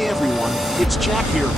Hi everyone, it's Jack here.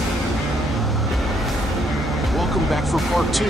Welcome back for part 2.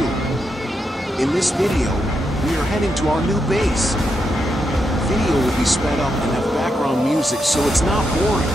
In this video, we are heading to our new base. Video will be sped up and have background music so it's not boring.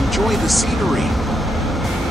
Enjoy the scenery.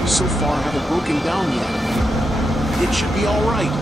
So far I haven't broken down yet. It should be alright.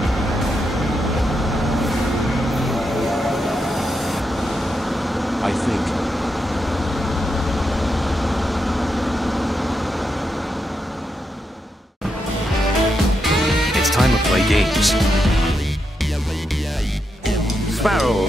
I think.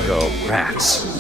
Go rats.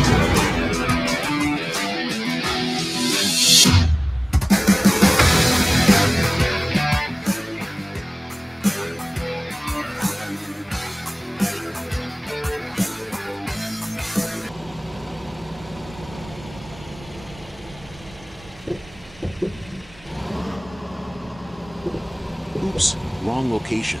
Location.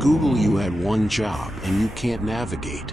Google you had one job and you can't navigate.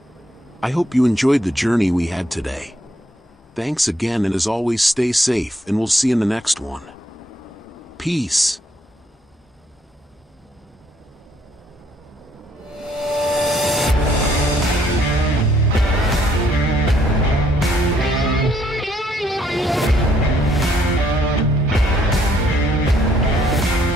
I hope you enjoyed the journey we had today. Thanks again and as always stay safe and we'll see you in the next one. Peace.